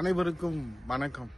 அனைவருக்கும் வணக்கம்.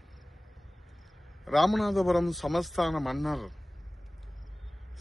ராமநாதபுரம் சமஸ்தான மன்னர்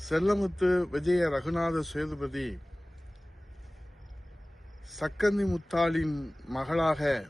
செல்லமுத்து விஜய ரகுநாத சேதுபதி சக்கந்தி முத்தாளின் மகளாக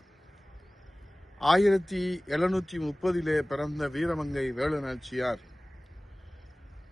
ஆயிரத்தி எழுநூற்றி முப்பதிலே பிறந்த வீரமங்கை வேலுநாச்சியார்.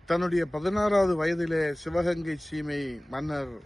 தன்னுடைய பதினாறாவது வயதிலே சிவகங்கை சீமை மன்னர்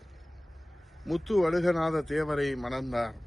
முத்து வடுகநாத தேவரை மணந்தார்.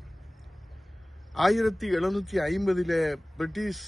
ஆயிரத்தி எழுநூற்றி ஐம்பதிலே பிரிட்டிஷ்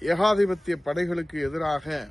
ஏகாதிபத்திய படைகளுக்கு எதிராக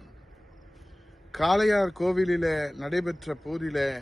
காளையார் கோவிலிலே நடைபெற்ற போரிலே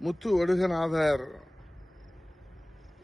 முத்து ஒடுகநாதர்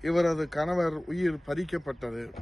இவரது கணவர் உயிர் பறிக்கப்பட்டது.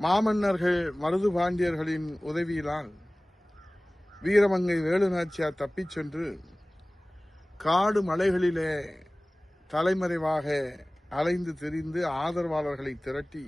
மாமன்னர்கள் மருது பாண்டியர்களின் உதவியினால் வீரமங்கை வேலுநாச்சியார் தப்பிச் சென்று காடு மலைகளிலே தலைமறைவாக அலைந்து திரிந்து ஆதரவாளர்களை திரட்டி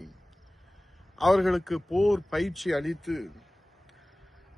அவர்களுக்கு போர் பயிற்சி அளித்து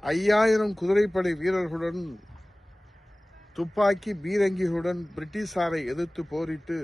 ஐயாயிரம் குதிரைப்படை வீரர்களுடன் துப்பாக்கி பீரங்கிகளுடன் பிரிட்டிஷாரை எதிர்த்து போரிட்டு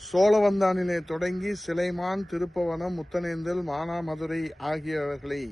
சோழவந்தானிலே தொடங்கி சிலைமான் திருப்பவனம் முத்தனேந்தல் மானாமதுரை ஆகியவர்களை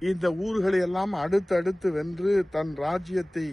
இந்த ஊர்களை எல்லாம் அடுத்தடுத்து வென்று தன் ராஜ்யத்தை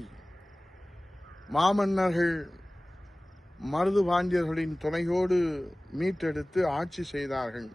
மாமன்னர்கள் மருது பாண்டியர்களின் துணையோடு மீட்டெடுத்து ஆட்சி செய்தார்கள்.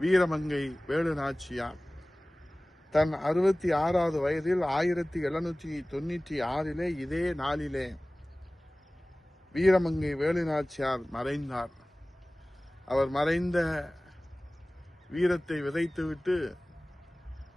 வீரமங்கை வேலுநாச்சியார் தன் அறுபத்தி ஆறாவது வயதில் ஆயிரத்தி எழுநூற்றி தொண்ணூற்றி ஆறிலே இதே நாளிலே வீரமங்கை வேலுநாச்சியார் மறைந்தார். அவர் மறைந்த வீரத்தை விதைத்துவிட்டு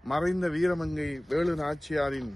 மறைந்த வீரமங்கை வேலு நாச்சியாரின்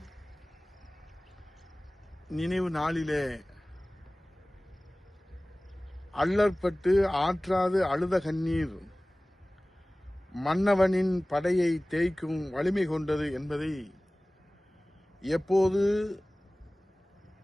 நினைவு நாளிலே அள்ளற்பட்டு ஆற்றாது அழுத கண்ணீர். மன்னவனின் படையை தேய்க்கும் வலிமை கொண்டது என்பதை எப்போது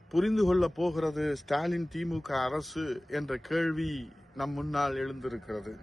புரிந்து கொள்ளப் போகிறது ஸ்டாலின் திமுக அரசு என்ற கேள்வி நம் முன்னால் எழுந்திருக்கிறது.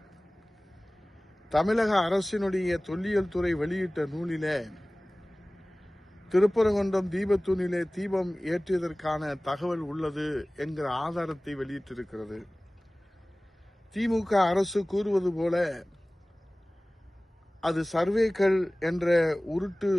தமிழக அரசினுடைய தொல்லியல் துறை வெளியிட்ட நூலிலே திருப்பரங்குன்றம் தீபத்தூணிலே தீபம் ஏற்றியதற்கான தகவல் உள்ளது என்கிற ஆதாரத்தை வெளியிட்டிருக்கிறது. திமுக அரசு கூறுவது போல அது சர்வேக்கள் என்ற உருட்டு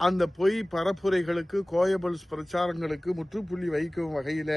அந்த பொய் பரப்புரைகளுக்கு கோயபல்ஸ் பிரச்சாரங்களுக்கு முற்றுப்புள்ளி வைக்கும் வகையில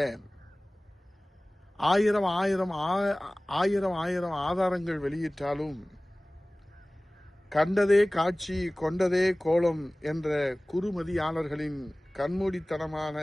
ஆயிரம் ஆயிரம் ஆ- ஆயிரம் ஆயிரம் ஆதாரங்கள் வெளியிட்டாலும் கண்டதே காட்சி கொண்டதே கோலம் என்ற குறுமதியாளர்களின் கண்மூடித்தனமான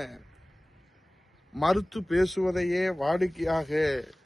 மறுத்து பேசுவதையே வாடிக்கையாக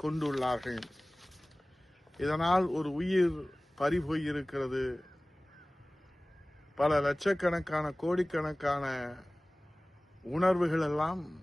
கொண்டுள்ளார்கள். இதனால் ஒரு உயிர் பறிபோயிருக்கிறது பல லட்சக்கணக்கான கோடிக்கணக்கான உணர்வுகள் எல்லாம்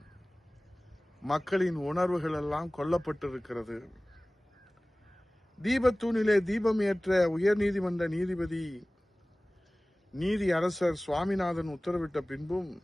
மக்களின் உணர்வுகள் எல்லாம் கொல்லப்பட்டிருக்கிறது. தீபத்தூணிலே தீபம் ஏற்ற உயர்நீதிமன்ற நீதிபதி நீதி அரசர் சுவாமிநாதன் உத்தரவிட்ட பின்பும்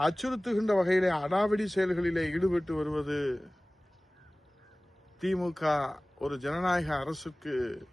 அச்சுறுத்துகின்ற வகையிலே அடாவடி செயல்களிலே ஈடுபட்டு வருவது திமுக ஒரு ஜனநாயக அரசுக்கு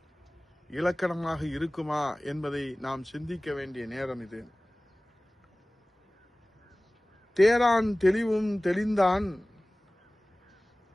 இலக்கணமாக இருக்குமா என்பதை நாம் சிந்திக்க வேண்டிய நேரம் இது. தேரான் தெளிவும் தெளிந்தான்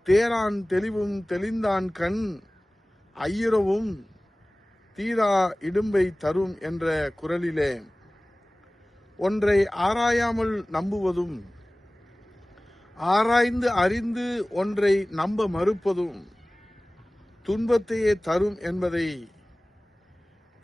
தேரான் தெளிவும் தெளிந்தான் கண் ஐயரவும் தீரா இடும்பை தரும் என்ற குரலிலே ஒன்றை ஆராயாமல் நம்புவதும் ஆராய்ந்து அறிந்து ஒன்றை நம்ப மறுப்பதும் துன்பத்தையே தரும் என்பதை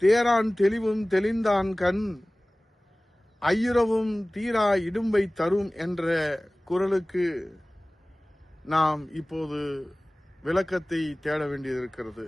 தேரான் தெளிவும் தெளிந்தான் கண் ஐயுறவும் தீரா இடும்பை தரும் என்ற குரலுக்கு நாம் இப்போது விளக்கத்தை தேட வேண்டியதிருக்கிறது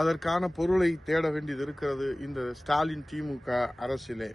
அதற்கான பொருளை தேட வேண்டியது இருக்கிறது இந்த ஸ்டாலின் திமுக அரசிலே.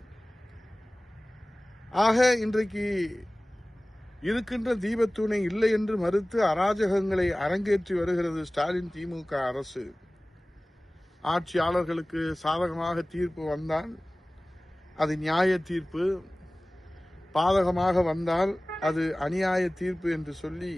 ஆக இன்றைக்கு இருக்கின்ற தீபத்தூணை இல்லை என்று மறுத்து அராஜகங்களை அரங்கேற்றி வருகிறது ஸ்டாலின் திமுக அரசு. ஆட்சியாளர்களுக்கு சாதகமாக தீர்ப்பு வந்தால் அது நியாய தீர்ப்பு. பாதகமாக வந்தால் அது அநியாய தீர்ப்பு என்று சொல்லி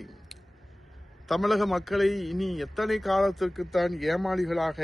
தமிழக மக்களை இனி எத்தனை காலத்திற்குத்தான் ஏமாளிகளாக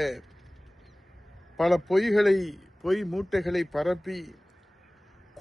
பல பொய்களை பொய் மூட்டைகளை பரப்பி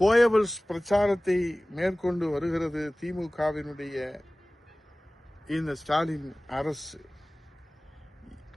கோயபல்ஸ் பிரச்சாரத்தை மேற்கொண்டு வருகிறது திமுகவினுடைய இந்த ஸ்டாலின் அரசு.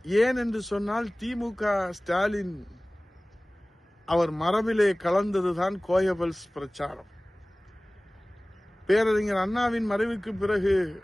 ஏன் என்று சொன்னால் திமுக ஸ்டாலின் அவர் மரபிலே கலந்ததுதான் கோயபல்ஸ் பிரச்சாரம். பேரறிஞர் அண்ணாவின் மறைவுக்கு பிறகு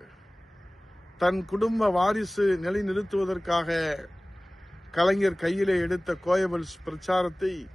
தன் குடும்ப வாரிசு நிலைநிறுத்துவதற்காக கலைஞர் கையிலே எடுத்த கோயபல்ஸ் பிரச்சாரத்தை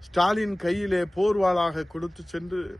ஸ்டாலின் கையிலே போர்வாளாக கொடுத்து சென்று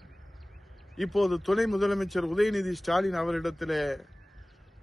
இப்போது துணை முதலமைச்சர் உதயநிதி ஸ்டாலின் அவரிடத்திலே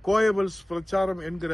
கோயபல்ஸ் பிரச்சாரம் என்கிற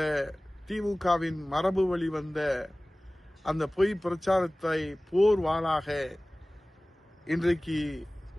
திமுகவின் மரபு வழி வந்த அந்த பொய் பிரச்சாரத்தை போர் வாளாக இன்றைக்கு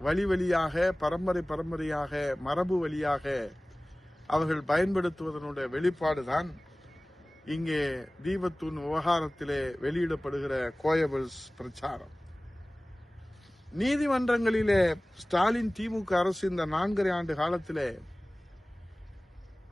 வழி வழியாக பரம்பரை பரம்பரையாக மரபு வழியாக அவர்கள் பயன்படுத்துவதனுடைய வெளிப்பாடுதான் இங்கே தீபத்தூன் விவகாரத்திலே வெளியிடப்படுகிற கோயபல்ஸ் பிரச்சாரம். நீதிமன்றங்களிலே ஸ்டாலின் திமுக அரசு இந்த நான்கரை ஆண்டு காலத்திலே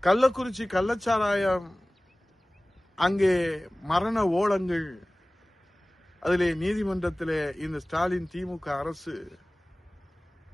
கள்ளக்குறிச்சி கள்ளச்சாராயம் அங்கே மரண ஓலங்கள் அதிலே நீதிமன்றத்திலே இந்த ஸ்டாலின் திமுக அரசு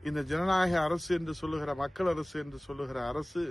இந்த ஜனநாயக அரசு என்று சொல்லுகிற மக்கள் அரசு என்று சொல்லுகிற அரசு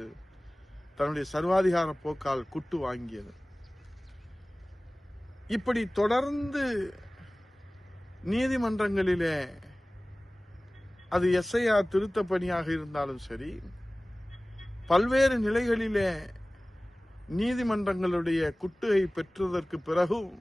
தன்னுடைய சர்வாதிகார போக்கால் குட்டு வாங்கியது. இப்படி தொடர்ந்து நீதிமன்றங்களிலே அது எஸ்ஐஆர் திருத்த பணியாக இருந்தாலும் சரி பல்வேறு நிலைகளிலே நீதிமன்றங்களுடைய குட்டுகை பெற்றதற்கு பிறகும்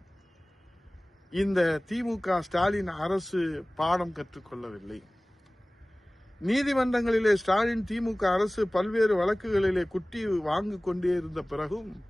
இந்த திமுக ஸ்டாலின் அரசு பாடம் கற்றுக்கொள்ளவில்லை. நீதிமன்றங்களிலே ஸ்டாலின் திமுக அரசு பல்வேறு வழக்குகளிலே குட்டி வாங்கிக் கொண்டே இருந்த பிறகும்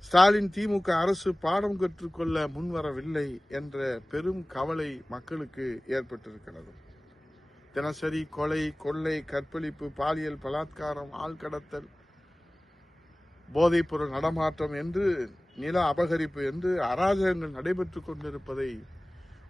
ஸ்டாலின் திமுக அரசு பாடம் கற்றுக்கொள்ள முன்வரவில்லை என்ற பெரும் கவலை மக்களுக்கு ஏற்பட்டிருக்கிறது. தினசரி கொலை கொள்ளை கற்பழிப்பு பாலியல் பலாத்காரம் ஆள்கடத்தல் போதைப்பொருள் நடமாட்டம் என்று நில அபகரிப்பு என்று அராஜகங்கள் நடைபெற்றுக் கொண்டிருப்பதை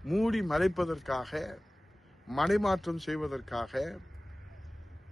மூடி மறைப்பதற்காக மடைமாற்றம் செய்வதற்காக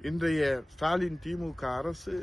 இன்றைய ஸ்டாலின் திமுக அரசு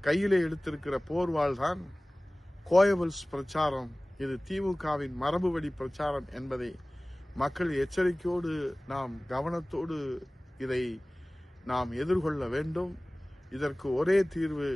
கையிலே எடுத்திருக்கிற போர்வால் தான் கோயபல்ஸ் பிரச்சாரம். இது திமுகவின் மரபு வழி பிரச்சாரம் என்பதை மக்கள் எச்சரிக்கையோடு நாம் கவனத்தோடு இதை நாம் எதிர்கொள்ள வேண்டும். இதற்கு ஒரே தீர்வு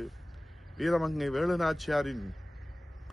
வீரமங்கை வேலுநாச்சியாரின்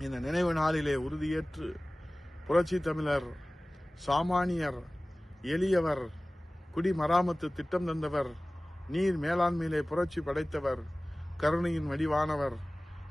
இந்த நினைவு நாளிலே உறுதியேற்று புரட்சி தமிழர் சாமானியர் எளியவர் குடிமராமத்து திட்டம் தந்தவர் நீர் மேலாண்மையிலே புரட்சி படைத்தவர் கருணையின் வடிவானவர்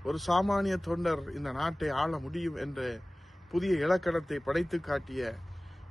ஒரு சாமானிய தொண்டர் இந்த நாட்டை ஆள முடியும் என்ற புதிய இலக்கணத்தை படைத்து காட்டிய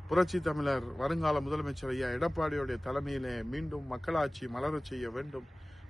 புரட்சி தமிழர் வருங்கால முதலமைச்சர் ஐயா எடப்பாடியுடைய தலைமையிலே மீண்டும் மக்களாட்சி மலரச் செய்ய வேண்டும்.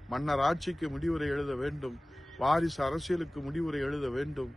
மன்னர் ஆட்சிக்கு முடிவுரை எழுத வேண்டும். வாரிசு அரசியலுக்கு முடிவுரை எழுத வேண்டும்.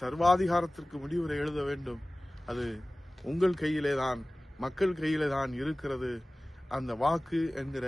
சர்வாதிகாரத்திற்கு முடிவுரை எழுத வேண்டும். அது உங்கள் கையிலே தான் மக்கள் கையிலே தான் இருக்கிறது. அந்த வாக்கு என்கிற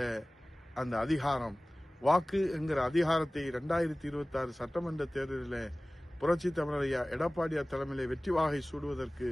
அந்த அதிகாரம் வாக்கு என்கிற அதிகாரத்தை இரண்டாயிரத்தி இருபத்தி ஆறு சட்டமன்ற தேர்தலில் புரட்சி தமிழரையா எடப்பாடியார் தலைமையிலே வெற்றி வாகை சூடுவதற்கு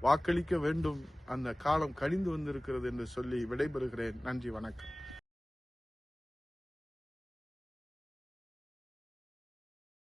வாக்களிக்க வேண்டும். அந்த காலம் கழிந்து வந்திருக்கிறது என்று சொல்லி விடைபெறுகிறேன். நன்றி வணக்கம்.